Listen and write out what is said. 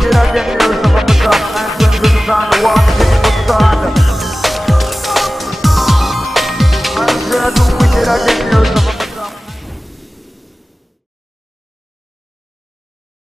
dangerous of a top man when this is on the walk. Man, say I do wicked, I dangerous